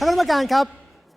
ท่านคณะกรรมการครับ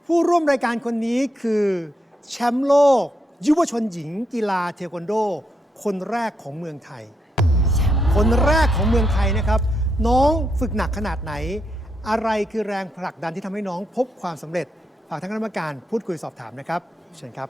ผู้ร่วมรายการคนนี้คือแชมป์โลก ยุวชนหญิง กีฬาเทควันโด คนแรกของเมืองไทย คนแรกของเมืองไทยนะครับ น้องฝึกหนักขนาดไหน อะไรคือแรงผลักดันที่ทำให้น้องพบความสำเร็จฝากท่านคณะกรรมการพูดคุยสอบถามนะครับเชิญครับ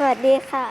สวัสดีค่ะ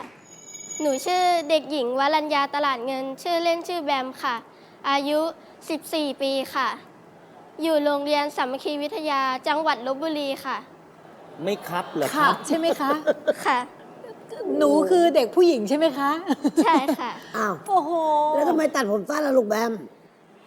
หนูชื่อเด็กหญิงวรัญญาตลาดเงิน ชื่อเล่นชื่อแบมค่ะ อายุ 14 ปีค่ะ อยู่โรงเรียนสามัคคีวิทยาจังหวัดลบบุรีค่ะ ไม่ครับเหรอคค่ะรับ ใช่ไหมคะ ค่ะ หนูคือเด็กผู้หญิงใช่ไหมคะใช่ค่ะ อ้าว โอ้โหแล้วทำไมตัดผมสั้นล่ะลูกแบม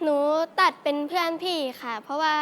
หนูตัดเป็นเพื่อนพี่ค่ะ เพราะว่า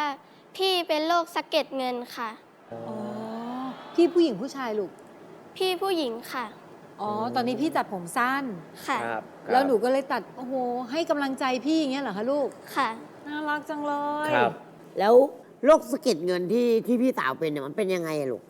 พี่เป็นโรคสะเก็ดเงินค่ะ อ๋อพี่ผู้หญิงผู้ชายลูก พี่ผู้หญิงค่ะ อ๋อ ตอนนี้พี่ตัดผมสั้น ค่ะครับแล้วหนูก็เลยตัด โอ้โห ให้กำลังใจพี่อย่างเงี้ยเหรอคะลูก ค่ะ น่ารักจังเลย ครับ แล้วโรคสะเก็ดเงินที่ที่พี่สาวเป็นเนี่ยมันเป็นยังไงอะลูก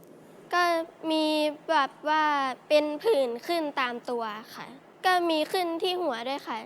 ก็มีแบบว่าเป็นผื่นขึ้นตามตัวค่ะ ก็มีขึ้นที่หัวด้วยค่ะ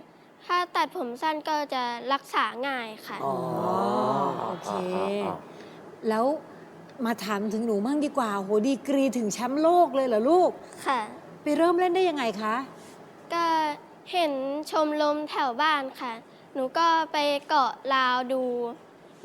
ถ้าตัดผมสั้นก็จะรักษาง่ายค่ะ อ๋ออ๋อโอเค แล้ว มาถามถึงหนูมั่งดีกว่า โหดีกรีถึงแชมป์โลกเลยเหรอลูก ค่ะ ไปเริ่มเล่นได้ยังไงคะ ก็เห็นชมรมแถวบ้านค่ะ หนูก็ไปเกาะราวดู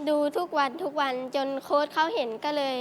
ดูทุกวันทุกวันจนโค้ชเขาเห็นก็เลย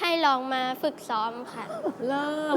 ให้ลองมาฝึกซ้อมค่ะแล้ว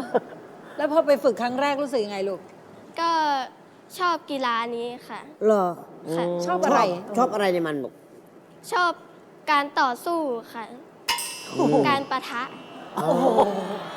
แล้วพอไปฝึกครั้งแรกรู้สึกยังไงลูก ก็ชอบกีฬานี้ค่ะ เหรอค่ะ ชอบอะไร ชอบอะไรในมันลูก ชอบการต่อสู้ค่ะ การประทะ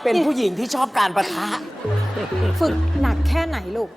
เป็นผู้หญิงที่ชอบการประทะ ฝึกหนักแค่ไหนลูก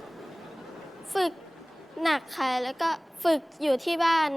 ฝึกหนักค่ะ แล้วก็ฝึกอยู่ที่บ้าน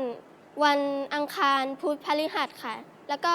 วันอังคารพุธพฤหัสค่ะ แล้วก็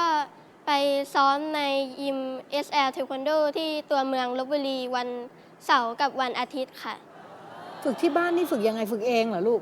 ไปซ้อมในยิม SL Taekwondo ที่ตัวเมืองลบบุรีวันเสาร์กับวันอาทิตย์ค่ะ ฝึกที่บ้านนี่ฝึกยังไงฝึกเองเหรอลูก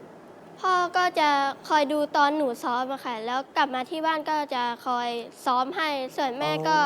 พ่อก็จะคอยดูตอนหนูซ้อมอะค่ะ แล้วกลับมาที่บ้านก็จะคอยซ้อมให้ ส่วนแม่ก็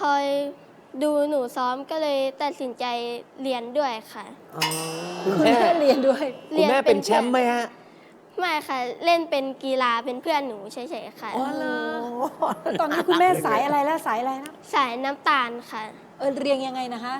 คอยดูหนูซ้อมก็เลยตัดสินใจเรียนด้วยค่ะอ๋อคุณแม่เรียนด้วย คุณแม่เป็นแชมป์ไหมฮะไม่ค่ะ เล่นเป็นกีฬาเป็นเพื่อนหนูเฉยๆค่ะ อ๋อเหรอตอนนี้คุณแม่สายอะไรแล้วสายอะไรแล้วสายน้ำตาลค่ะ เออเรียงยังไงนะคะ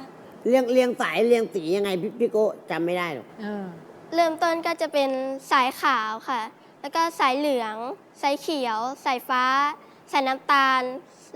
เรียงเรียงสายเรียงสียังไงพี่พี่โก้จำไม่ได้หรอก เออ เริ่มต้นก็จะเป็นสายขาวค่ะ แล้วก็สายเหลือง สายเขียว สายฟ้า สายน้ำตาล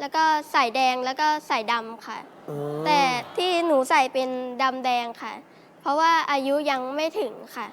แล้วก็สายแดง แล้วก็สายดำค่ะ อ๋อแต่ที่หนูใส่เป็นดำแดงค่ะ เพราะว่าอายุยังไม่ถึงค่ะ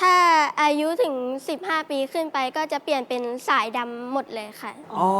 ถ้าอายุถึง 15 ปีขึ้นไปก็จะเปลี่ยนเป็นสายดำหมดเลยค่ะ อ๋อ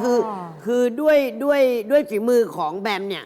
คือคือด้วยด้วยด้วยฝีมือของแบมเนี่ย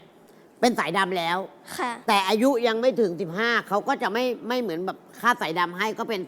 เป็นสายดำแล้ว ค่ะ แต่อายุยังไม่ถึง 15 เขาก็จะไม่ไม่เหมือนแบบค่าสายดำให้ก็เป็น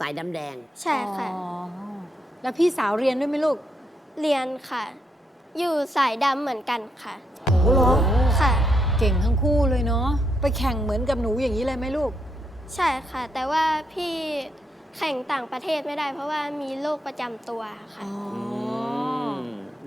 สายดำแดง ใช่ค่ะ อ๋อแล้วพี่สาวเรียนด้วยไหมลูก เรียนค่ะ อยู่สายดำเหมือนกันค่ะ โอ้โห ค่ะ เก่งทั้งคู่เลยเนาะ ไปแข่งเหมือนกับหนูอย่างนี้เลยไหมลูก ใช่ค่ะ แต่ว่าพี่แข่งต่างประเทศไม่ได้ เพราะว่ามีโรคประจำตัวค่ะอ๋อ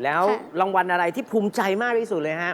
แล้วค่ะ รางวัลอะไรที่ภูมิใจมากที่สุดเลยฮะ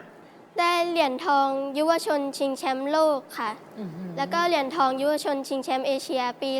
ได้เหรียญทองยุวชนชิงแชมป์โลกค่ะอื้อหือแล้วก็เหรียญทองยุวชนชิงแชมป์เอเชียปี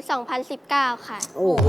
2019 ค่ะ โอ้โห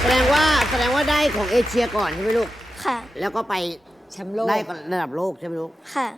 แสดงว่าแสดงว่าได้ของเอเชียก่อนใช่ไหมลูก ค่ะ แล้วก็ไปแชมป์โลก ได้ระดับโลกใช่ไหมลูก ค่ะ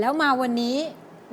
แล้วมาวันนี้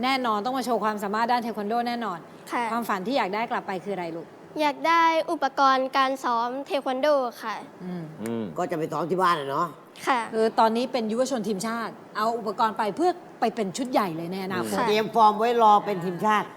แน่นอนต้องมาโชว์ความสามารถด้านเทควันโดแน่นอน ค่ะ ความฝันที่อยากได้กลับไปคืออะไรลูก อยากได้อุปกรณ์การซ้อมเทควันโดค่ะ อืมอืมก็จะไปซ้อมที่บ้านอะเนาะค่ะ คือตอนนี้เป็นยุวชนทีมชาติ เอาอุปกรณ์ไปเพื่อไปเป็นชุดใหญ่เลยในอนาคตค่ะ เตรียมฟอร์มไว้รอเป็นทีมชาติ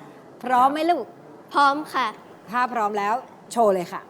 พร้อมไหมลูก พร้อมค่ะ ถ้าพร้อมแล้วโชว์เลยค่ะ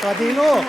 สวัสดีลูก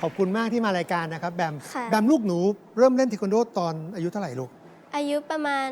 ขอบคุณมากที่มารายการนะครับแบม ค่ะ แบมลูกหนูเริ่มเล่นเทควันโดตอนอายุเท่าไหร่ลูก อายุประมาณ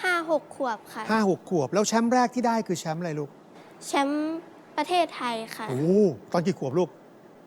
5-6 ขวบค่ะ ห้าหกขวบ แล้วแชมป์แรกที่ได้คือแชมป์อะไรลูกแชมป์ประเทศไทยค่ะโอ้ตอนกี่ขวบลูก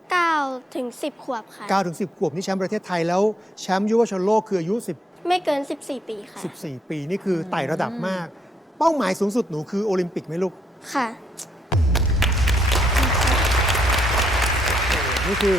9ถึง10 ขวบค่ะ 9ถึง10 ขวบนี่แชมป์ประเทศไทยแล้วแชมป์ยุวชนโลกคืออายุ10 ไม่เกิน 14 ปีค่ะ 14 ปีนี่คือไต่ระดับมาก เป้าหมายสูงสุดหนูคือโอลิมปิกไหมลูก ค่ะ นี่คือ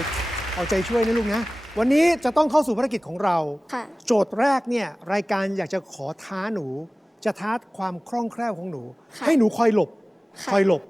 เอาใจช่วยนะลูกนะ วันนี้จะต้องเข้าสู่ภารกิจของเรา ค่ะ โจทย์แรกเนี่ยรายการอยากจะขอท้าหนู จะท้าความคล่องแคล่วของหนู ค่ะให้หนูคอยหลบค่ะคอยหลบ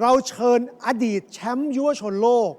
เราเชิญอดีตแชมป์ยุวชนโลก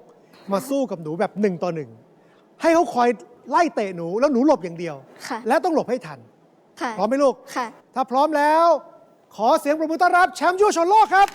มาสู้กับหนูแบบหนึ่งต่อหนึ่งให้เขาคอยไล่เตะหนูแล้วหนูหลบอย่างเดียว ค่ะ และต้องหลบให้ทัน ค่ะ พร้อมไหมลูก ค่ะ ถ้าพร้อมแล้ว ขอเสียงปรบมือต้อนรับแชมป์ยุวชนโลกครับ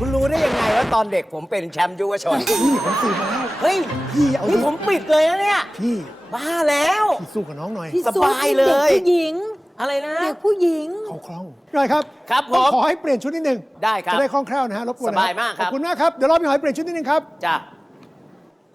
คุณรู้ได้ยังไงว่าตอนเด็กผมเป็นแชมป์ยุวชน พี่ผมสืบมาแล้ว เฮ้ยพี่เอาดิ นี่ผมปิดเลยนะเนี่ย พี่บ้าแล้ว พี่สู้กับน้องหน่อยพี่สสุบายเลย ด็กผู้หญิงอะไรนะ เด็กผู้หญิง เขาคล่องพี่หอยครับครับต้องผมขอให้เปลี่ยนชุดนิดนึงได้ครับจะได้คล่องแคล่วนะฮะรบกวนนะสบายมากครับ ขอบคุณมากครับเดี๋ยวเราพี่หอยเปลี่ยนชุดนิดนึงครับ จ้ะ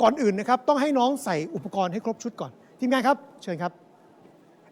ก่อนอื่นนะครับต้องให้น้องใส่อุปกรณ์ให้ครบชุดก่อน ทีมงานครับ เชิญครับ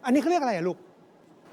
อันนี้เขาเรียกอะไรอะลูก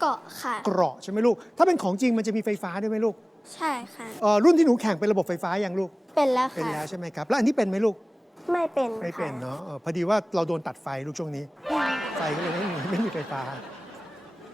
เกาะค่ะ เกราะใช่ไหมลูก ถ้าเป็นของจริงมันจะมีไฟฟ้าด้วยไหมลูก ใช่ค่ะ เอ่อรุ่นที่หนูแข่งเป็นระบบไฟฟ้ายังลูก เป็นแล้วเป็นค่ะ แล้วใช่ไหมครับ แล้วอันนี้เป็นไหมลูก ไม่เป็นไม่เป็นค่ะเนาะเออพอดีว่าเราโดนตัดไฟลูกช่วงนี้ ไฟก็เลยไม่มีไม่มีไฟฟ้า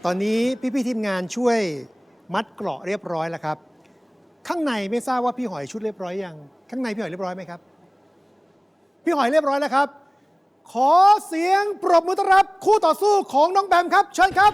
ตอนนี้พี่ๆทีมงานช่วยมัดเกราะเรียบร้อยแล้วครับ ข้างในไม่ทราบว่าพี่หอยชุดเรียบร้อยยัง ข้างในพี่หอยเรียบร้อยไหมครับ พี่หอยเรียบร้อยแล้วครับ ขอเสียงปรบมือต้อนรับ คู่ต่อสู้ของน้องแบมครับ เชิญครับ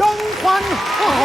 ยงควัน โอ้โห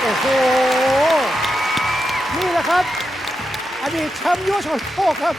โอ้โห นี่แหละครับ อดีตแชมป์ยุวชนโลกครับ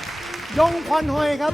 ยงควันหอยครับ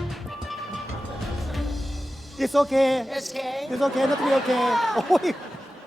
It's okay It's okay not to be okay โอ้ย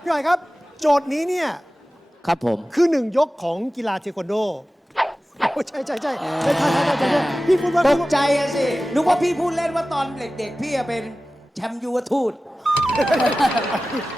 พี่หอยครับ โจทย์นี้เนี่ยครับผม คือหนึ่งยกของกีฬาเทควันโดโอ้ใช่ใช่ใช่ใช่ใช่ใช่ใช่ใช่ใช่พี่พูดว่าตกใจอะสินึกว่าพี่พูดเล่นว่าตอนเด็กๆ พี่อะเป็นแชมป์ยุวทูต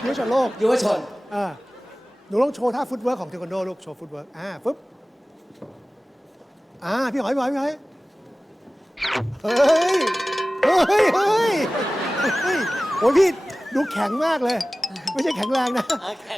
ยุวชนโลกยุวชนอ่าหนูลองโชว์ท่าฟุตเวิร์กของเทควันโดลูกโชว์ฟุตเวิร์กอ่าฟึบ อ่าพี่หอยพี่หอยพี่หอยเฮ้ยเฮ้ยเฮ้ยเฮ้ยโอ้ยพี่ดูแข็งมากเลย ไม่ใช่แข็งแรงนะ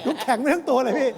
ดูแข็งไม่ทั้งตัวเลยพี่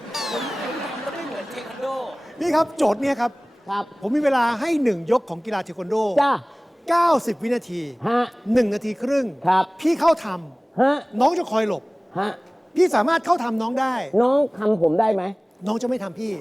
พี่ครับโจทย์เนี้ยครับ ครับ ผมมีเวลาให้หนึ่งยกของกีฬาเทควันโดจ้า 90 วินาทีฮะ1นาทีครึ่ง ครับ พี่เข้าทำฮะน้องจะคอยหลบ ฮะพี่สามารถเข้าทำน้องได้ น้องทำผมได้ไหมน้องจะไม่ทำพี่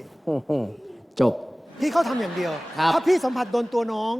จบ พี่เข้าทำอย่างเดียว ครับ ถ้าพี่สัมผัสโดนตัวน้อง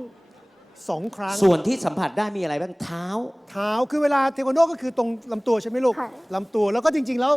สองครั้ง ส่วนที่สัมผัสได้มีอะไรบ้างเท้า เท้าคือเวลาเทควันโดก็คือตรงลำตัวใช่ไหมลูกค่ะ ลำตัวแล้วก็จริง ๆ แล้ว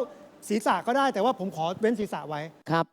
ศีรษะก็ได้แต่ว่าผมขอเว้นศีรษะไว้ ครับ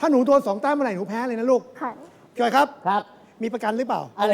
ถ้าหนูโดนสองแต้มเมื่อไหร่หนูแพ้เลยนะลูกค่ะ พี่หอยครับ ครับ มีประกันหรือเปล่า อะไร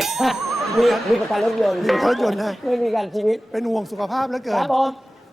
มีมีประกันรถยนต์มีประกันรถยนต์นะ ไม่มีการชีวิตเป็นห่วงสุขภาพแล้วเกิคนรับผม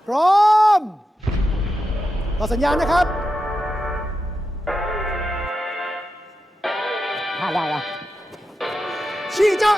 พร้อมต่อสัญญาณนะครับ ชี้จ้า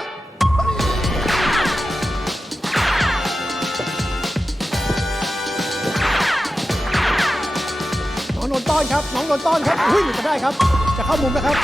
น้องโดนต้อนครับ น้องโดนต้อนครับอุ้ยจะได้ครับ จะเข้ามุมนะครับ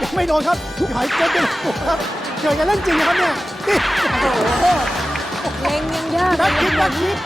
ยังไม่โดนครับพี่หอยเกินไปแล้วครับเกิดจะเล่นจริงนะครับเนี่ยนี่โอ้โหเล็งยังยากแบ็คคิกแบ็คคิก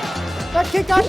แบ็คคิกกัน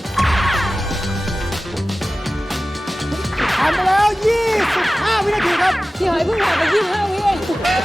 ผ่านไปแล้ว 25 วินาทีครับพี่หอยเพิ่งผ่านไปยี่ห้าวิ เอง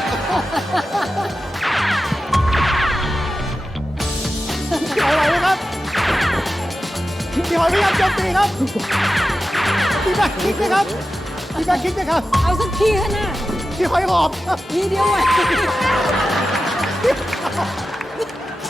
พี่หอยไหวไหมครับพี่หอยพยายามโจมตีครับพี่แบ็คคิกนะครับพี่แบ็คคิกนะครับเอาสักทีเถอะนะพี่หอยหอบครับทีเดียวอะ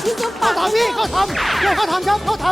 นี่จะเขาปากทำพี่เขาทำเนี่ยเขาทำครับเขาท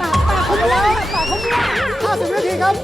ปากปากเขาไม่ได้ปากเขาไม่ได้ำ50วินาทีครับ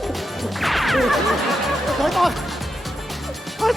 ถอยต่อ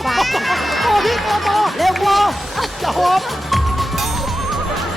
ถอยต่อต่อพี่ต่อต่อเร็วกว่าจะหอบ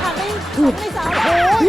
ปากไม่ไม่สาวโอ้ย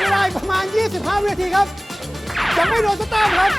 เวลาอีกประมาณ 25วินาทีครับยังไม่โดนสตาร์ทครับ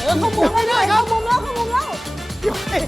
เออเขามุมไม่ได้เขามุมแล้วเขามุมแล้วอยู่ให้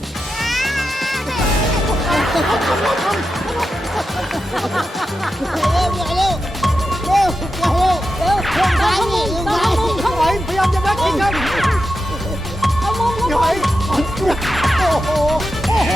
เร็วเร็วเร็วเร็วเขามุมเขามุมพี่หอยพยายามจะแบ็คคิกครับ เขามุมพี่หอยโอ้โห โอ้โห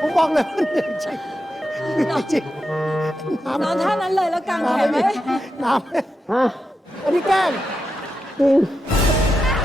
ผมบอกเลยมันเหนื่อยจริงเหนื่อยจริงน้ำนอนท่านั้นเลยแล้วกางแขนไว้น้ำฮะอันนี้แกล้งจริง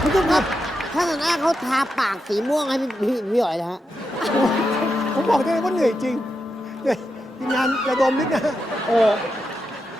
คุณผู้ชมครับถ้าหน้าเขาทาปากสีม่วงให้พี่พี่พี่หอยนะฮะ ผมบอกได้เลยว่าเหนื่อยจริงเดี๋ยวทีมงานอย่าดมนิดนะ เออ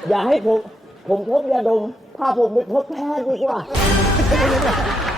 อย่าให้ผม ผมพบยาดมพาผมไปพบแพทย์ดีกว่า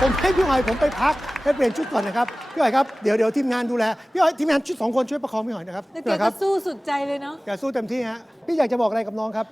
ผมให้พี่หอยผมไปพักให้เปลี่ยนชุดก่อนนะครับพี่หอยครับเดี๋ยวเดี๋ยวทีมงานดูแลพี่หอยทีมงานชุดสองคนช่วยประคองพี่หอยนะครับแล้วพี่แกหอยคก็รับสู้สุดใจเลยเนาะ แกสู้เต็มที่ฮะพี่อยากจะบอกอะไรกับน้องครับ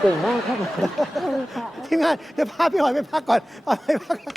เก่งมากครับ ทีมงานเดี๋ยวพาพี่หอยไปพักก่อนเอาไปพักก่อน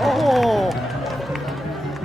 โอ้โห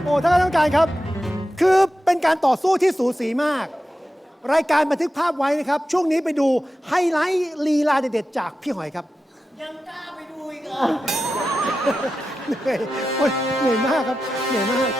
โอ้ท่านคณะกรรมการครับ คือเป็นการต่อสู้ที่สูสีมาก รายการบันทึกภาพไว้นะครับ ช่วงนี้ไปดูไฮไลท์ลีลาเด็ดๆจากพี่หอยครับ ยังกล้าไปดูอีกเหรอเหนื่อยโอ๊ยเหนื่อยมากครับเหนื่อยมาก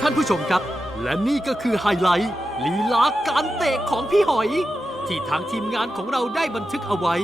ท่านผู้ชมครับ และนี่ก็คือไฮไลท์ลีลาการเตะของพี่หอย ที่ทางทีมงานของเราได้บันทึกเอาไว้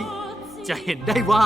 จะเห็นได้ว่า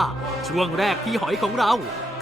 ช่วงแรกพี่หอยของเรา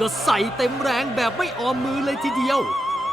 ก็ใส่เต็มแรงแบบไม่ออมมือเลยทีเดียว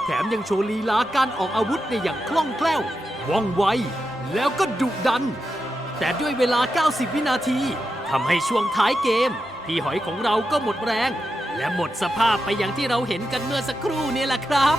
แถมยังโชว์ลีลาการออกอาวุธในอย่างคล่องแคล่ว ว่องไว แล้วก็ดุดัน แต่ด้วยเวลา 90 วินาทีทำให้ช่วงท้ายเกม พี่หอยของเราก็หมดแรง และหมดสภาพไปอย่างที่เราเห็นกันเมื่อสักครู่นี่แหละครับ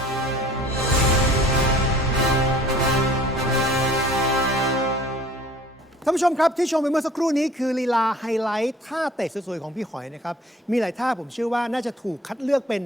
ท่านผู้ชมครับที่ชมไปเมื่อสักครู่นี้คือลีลาไฮไลท์ท่าเตะสวยๆของพี่หอยนะครับมีหลายท่าผมเชื่อว่าน่าจะถูกคัดเลือกเป็น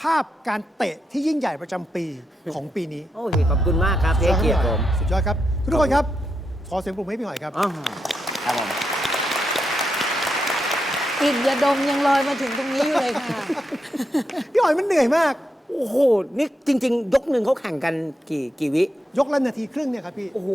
ภาพการเตะที่ยิ่งใหญ่ประจำปีของปีนี้โอ้ยขอบคุณมากครับที่ให้เกียรติผมสุดยอดครับ ทุกคนครับขอเสียงปรบมือให้พี่หอยครับอ้าวครับผมกลิ่นยาดมยังลอยมาถึงตรงนี้อยู่เลยค่ะ พี่หอยมันเหนื่อยมาก โอ้โห นี่จริง ๆ ยกหนึ่งเขาแข่งกันกี่กี่วิ ยกละนาทีครึ่งเนี่ยครับพี่ โอ้โห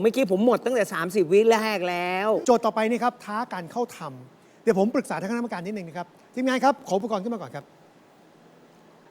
เมื่อกี้ผมหมดตั้งแต่ 30 วิแรกแล้ว โจทย์ต่อไปนี่ครับท้าการเข้าทำเดี๋ยวผมปรึกษาทางคณะกรรมการนิดนึงนะครับทีมงานครับขออุปกรณ์ขึ้นมาก่อนครับ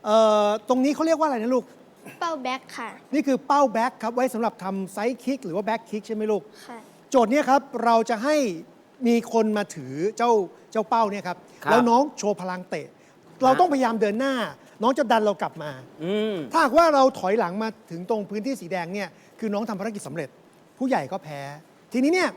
เอ่อตรงนี้เขาเรียกว่าอะไรนะลูก เป้าแบ็คค่ะ นี่คือเป้าแบ็คครับไว้สำหรับทำไซด์คิกหรือว่าแบ็คคิกใช่ไหมลูก ค่ะ โจทย์เนี้ยครับเราจะให้มีคนมาถือเจ้าเจ้าเป้าเนี่ยครับครับแล้วน้องโชว์พลังเตะ เราต้องพยายามเดินหน้า น้องจะดันเรากลับมา อืม ถ้าหากว่าเราถอยหลังมาถึงตรงพื้นที่สีแดงเนี่ยคือน้องทำภารกิจสำเร็จ ผู้ใหญ่ก็แพ้ ทีนี้เนี่ย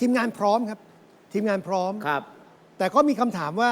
ทีมงานพร้อมครับ ทีมงานพร้อม ครับ แต่ก็มีคำถามว่า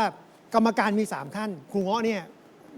กรรมการมี 3 ท่าน ครูเงาะเนี่ย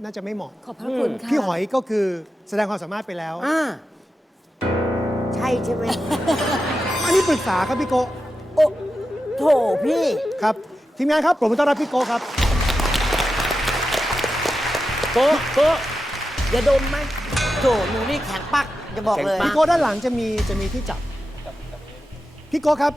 น่าจะไม่เหมาะ ขอบพระคุณค่ะพี่หอยก็คือแสดงความสามารถไปแล้ว อ่า ใช่ใช่ไหม อันนี้ปรึกษาครับพี่โกโอ้โถพี่ ครับทีมงานครับผมต้อนรับพี่โกครับ โกโกอย่าดมไหมโถหนูนี่แข็งปักจะบอกเลย พี่โกด้านหลังจะมีจะมีที่จับ พี่โกครับ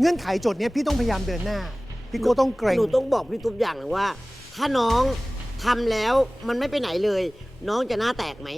เงื่อนไขโจทย์เนี้ยพี่ต้องพยายามเดินหน้า พี่โกต้องเกรง หนูต้องบอกพี่ตุ๊บอย่างหนึ่งว่า ถ้าน้องทำแล้วมันไม่ไปไหนเลย น้องจะหน้าแตกไหม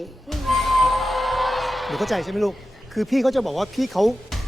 หนูเข้าใจใช่ไหมลูก คือพี่เขาจะบอกว่าพี่เขา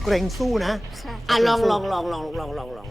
เกรงสู้นะ ค่ะ อะลองลองลองลองลองลองลอง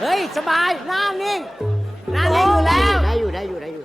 เฮ้ย สบาย หน้านิ่ง หน้านิ่งอยู่แล้ว ได้อยู่ได้อยู่ได้อยู่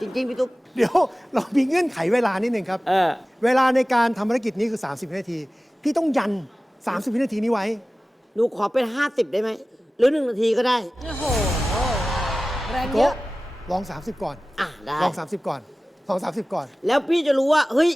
จริง ๆ พี่ตุ๊ก เดี๋ยวเรามีเงื่อนไขเวลานิดนึงครับ เออ เวลาในการทำภารกิจนี้คือ 30วินาที พี่ต้องยัน 30วินาทีนี้ไว้ หนูขอเป็น 50 ได้ไหม หรือหนึ่งนาทีก็ได้ โอ้โห แรงโกเยอะ ลอง 30 ก่อน อะ ได้ ลอง 30 ก่อนลอง30 ก่อน แล้วพี่จะรู้ว่า เฮ้ย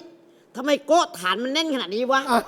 ทำไมโก้ฐานมันแน่นขนาดนี้วะอะ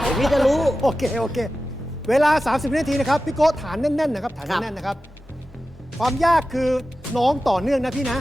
เดี๋ยวพี่จะรู้ โอเค โอเค เวลา 30 วินาทีนะครับพี่โก้ฐานแน่นๆนะครับฐานครับแน่นๆนะครับ ความยากคือน้องต่อเนื่องนะพี่นะ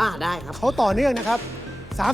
อะได้ครับเขาต่อเนื่องนะครับ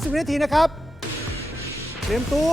30 วินาทีนะครับ เตรียมตัว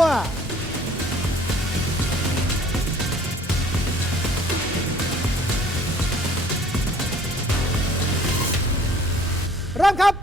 เริ่มครับ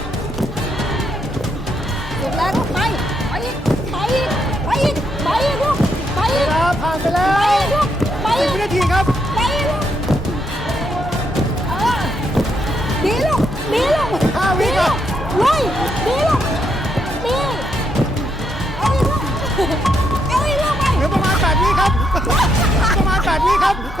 ประมาณ8วิครับ ป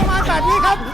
ระมาณ8วิครับห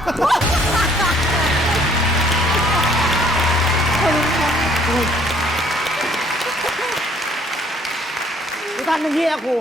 นูทันทันทีนะครู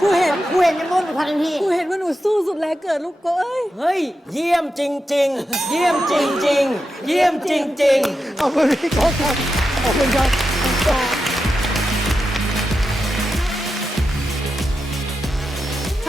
ครูเห็น ครูเห็นยังงงหนูทันทันทีครูเห็นว่าหนูสู้สุดแรงเกิดลูกโกเอ้ย เฮ้ย เยี่ยมจริง ๆ เยี่ยมจริง ๆ เยี่ยมจริง ๆ ขอบคุณพี่โก้ครับขอบคุณครับ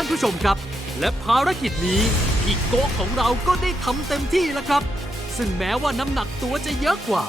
านผู้ชมครับ และภารกิจนี้พี่โกะของเราก็ได้ทำเต็มที่แล้วครับ ซึ่งแม้ว่าน้ำหนักตัวจะเยอะกว่า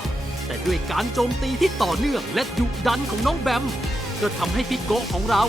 แต่ด้วยการโจมตีที่ต่อเนื่องและดุดันของน้องแบม ก็ทำให้พี่โกะของเรา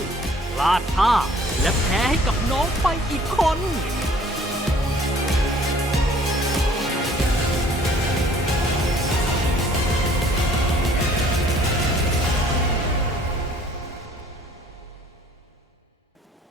พลาดท่าและแพ้ให้กับน้องไปอีกคน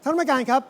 ท่านผู้การครับ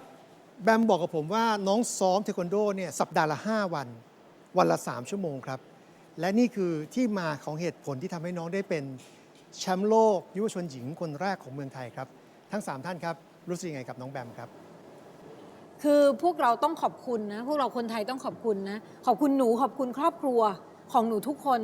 แบมบอกกับผมว่าน้องซ้อมเทควันโดเนี่ยสัปดาห์ละ 5 วัน วันละ 3 ชั่วโมงครับ และนี่คือที่มาของเหตุผลที่ทำให้น้องได้เป็นแชมป์โลกยุวชนหญิงคนแรกของเมืองไทยครับ ทั้ง 3 ท่านครับรู้สึกยังไงกับน้องแบมครับ คือพวกเราต้องขอบคุณนะ พวกเราคนไทยต้องขอบคุณนะ ขอบคุณหนูขอบคุณครอบครัวของหนูทุกคน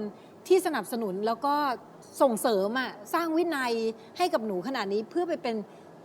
ที่สนับสนุนแล้วก็ส่งเสริมอะสร้างวินัยให้กับหนูขนาดนี้เพื่อไปเป็น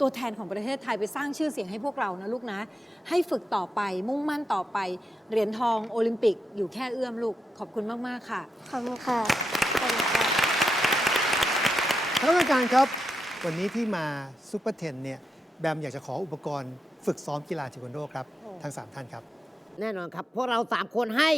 ตัวแทนของประเทศไทยไปสร้างชื่อเสียงให้พวกเรานะลูกนะ ให้ฝึกต่อไปมุ่งมั่นต่อไป เหรียญทองโอลิมปิกอยู่แค่เอื้อมลูก ขอบคุณมาก ๆ ค่ะ ขอบคุณค่ะขอบคุณค่ะท่านผู้การครับ วันนี้ที่มาซุปเปอร์เทนเนี่ยแบมอยากจะขออุปกรณ์ ฝึกซ้อมกีฬาเทควันโดครับ ทั้ง 3 ท่านครับ แน่นอนครับ พวกเราสามคนให้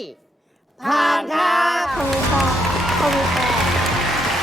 ผ่านค่ะขอบคุณค่ะขอบคุณค่ะ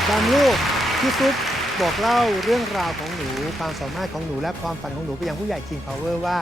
แบมลูกพี่ซุป บอกเล่าเรื่องราวของหนูความสามารถของหนูและความฝันของหนูไปยังผู้ใหญ่ King Power ว่า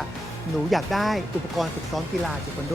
หนูอยากได้อุปกรณ์ฝึกซ้อมกีฬาเทควันโด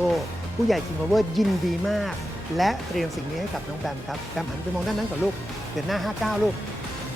ผู้ใหญ่ King Power ยินดีมาก และเตรียมสิ่งนี้ให้กับน้องแบมครับแบมหันไปมองด้านนั้นก่อนลูกเดือนหน้า 59 ลูก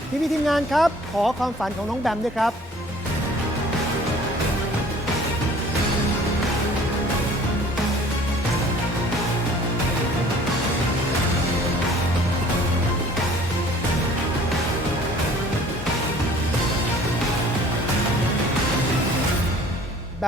พี่พี่ทีมงานครับ ขอความฝันของน้องแบมด้วยครับ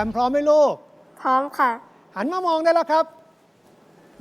บมพร้อมไหมลูก พร้อมค่ะ หันมามองได้แล้วครับ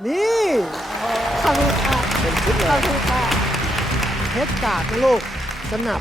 นี่ขอบคุณค่ะขอบคุณค่ะเฮดการ์ดนะลูก สนับ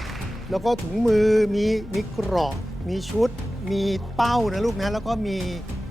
แล้วก็ถุงมือ มีมีเกราะมีชุด มีเป้านะลูกนะ แล้วก็มี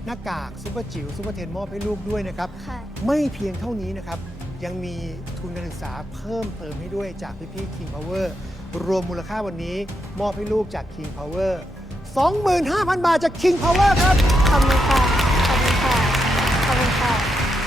หน้ากากซุปเปอร์จิ๋วซุปเปอร์เทนมอบให้ลูกด้วยนะครับ ค่ะ ไม่เพียงเท่านี้นะครับ ยังมีทุนการศึกษาเพิ่มเติมให้ด้วยจากพี่ๆ King Power รวมมูลค่าวันนี้มอบให้ลูกจาก King Power 25,000 บาทจาก King Power ครับ ขอบคุณค่ะ ขอบคุณค่ะ ขอบคุณค่ะ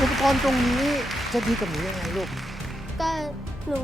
อุปกรณ์ตรงนี้จะดีกับหนูยังไงลูก ก็หนู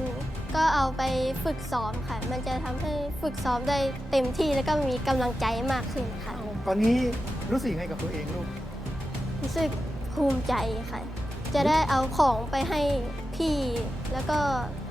ก็เอาไปฝึกซ้อมค่ะ มันจะทำให้ฝึกซ้อมได้เต็มที่แล้วก็มีกำลังใจมากขึ้นค่ะ ตอนนี้รู้สึกยังไงกับตัวเองลูก รู้สึกภูมิใจค่ะ จะได้เอาของไปให้พี่ แล้วก็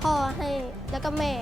พ่อให้ แล้วก็แม่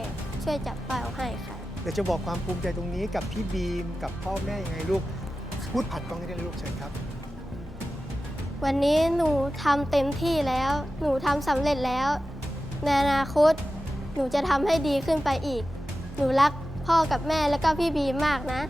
ช่วยจับเป้าให้ค่ะ เดี๋ยวจะบอกความภูมิใจตรงนี้กับพี่บีมกับพ่อแม่ยังไงลูก พูดผัดกล้องให้ได้เลยลูกเชิญครับ วันนี้หนูทำเต็มที่แล้ว หนูทำสำเร็จแล้ว ในอนาคต หนูจะทำให้ดีขึ้นไปอีก หนูรักพ่อกับแม่แล้วก็พี่บีมากนะ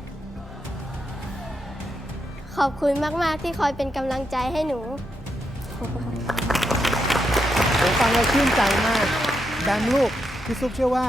ขอบคุณมาก ๆ ที่คอยเป็นกำลังใจให้หนู ผมฟังแล้วชื่นใจมากแบมลูกพี่ซุปเชื่อว่า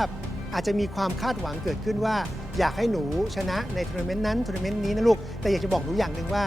อาจจะมีความคาดหวังเกิดขึ้นว่า อยากให้หนูชนะในทัวร์นาเมนต์นั้นทัวร์นาเมนต์นี้นะลูก แต่อยากจะบอกหนูอย่างหนึ่งว่า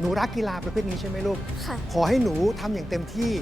หนูรักกีฬาประเภทนี้ใช่ไหมลูก ค่ะ ขอให้หนูทำอย่างเต็มที่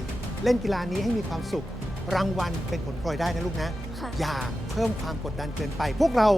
เล่นกีฬานี้ให้มีความสุข รางวัลเป็นผลพลอยได้นะลูกนะ ค่ะ อย่าเพิ่มความกดดันเกินไป พวกเรา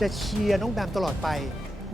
จะเชียร์น้องแบมตลอดไป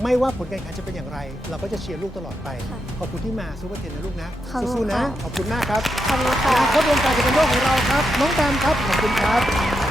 ไม่ว่าผลการแข่งขันจะเป็นอย่างไร เราก็จะเชียร์ลูกตลอดไป ค่ะขอบคุณที่มาซูเปอร์เทนนะลูกนะ ขอบคุณสู้ๆนะ ค่ะ ขอบคุณมากครับขอบคุณอค่ะ นาคตวงการเทควันโดของเราครับ น้องแบมครับ ขอบคุณครับ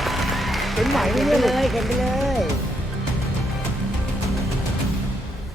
เป็นไหวไหมเข็นไปเนี่ยเลยเข็นไปเลย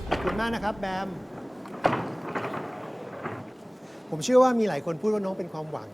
ขอบคุณมากนะครับแบม ผมเชื่อว่ามีหลายคนพูดว่าน้องเป็นความหวัง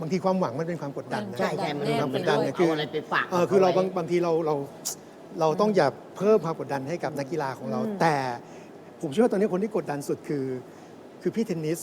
บางทีความหวังมันเป็นความกดดันนะ ใช่ใช่มันเป็นความกมันดดันด้วยนะคือ เอาอะไรไปฝากเออคือเราเขาไว้บางบางทีเราเราเราต้องอย่าเพิ่มความกดดันให้กับนักกีฬาของเรา แต่ผมเชื่อว่าตอนนี้คนที่กดดันสุดคือ คือพี่เทนนิส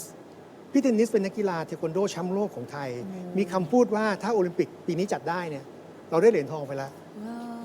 พี่เทนนิสเป็นนักกีฬาเทควันโดแชมป์โลกของไทย มีคำพูดว่าถ้าโอลิมปิกปีนี้จัดได้เนี่ย เราได้เหรียญทองไปแล้ว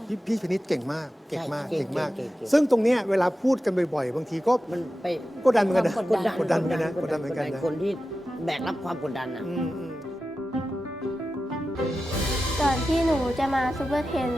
พี่พี่เทนนิสเก่งมากเก่งมากใช่เก่เก่งงมากเก่งเก่ง ซึ่งตรงเนี้ยเวลาพูดกันบ่อยๆ บางทีก็ มันไปกดดันเหมือนกันนะกดดันกดดันเหมือนกันนะกดดันเหมือนกันนะ คนที่แบกรับความกดดันอะ อืมอืมก่อนที่หนูจะมาซูเปอร์เทน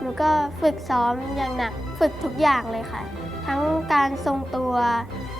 หนูก็ฝึกซ้อมอย่างหนัก ฝึกทุกอย่างเลยค่ะ ทั้งการทรงตัว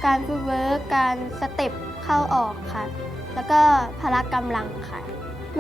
การฟุตเวิร์กการสเต็ปเข้าออกค่ะ แล้วก็พละกำลังค่ะ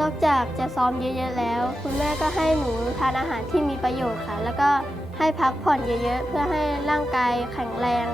นอกจากจะซ้อมเยอะๆแล้ว คุณแม่ก็ให้หนูทานอาหารที่มีประโยชน์ค่ะ แล้วก็ให้พักผ่อนเยอะๆ เพื่อให้ร่างกายแข็งแรง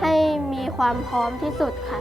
ให้มีความพร้อมที่สุดค่ะ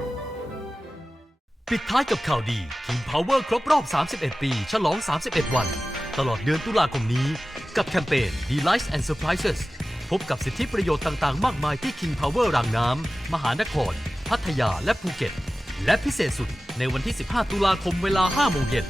ปิดท้ายกับข่าวดี King Power ครบรอบ 31 ปี ฉลอง 31 วัน ตลอดเดือนตุลาคมนี้ กับแคมเปญ Delights and Surprises พบกับสิทธิประโยชน์ต่างๆ มากมายที่ King Power รางน้ำ มหานคร พัทยาและภูเก็ต และพิเศษสุดในวันที่ 15 ตุลาคมเวลา 5 โมงเย็น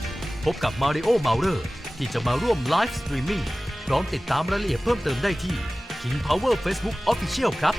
พบกับมาริโอเมาเลอร์ที่จะมาร่วมไลฟ์สตรีมมิ่งพร้อมติดตามรายละเอียดเพิ่มเติมได้ที่ King Power Facebook Official ครับ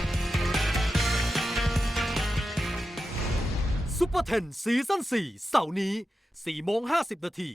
ซุปเปอร์เทนซีซั่น4เสาร์นี้4โมง50นาที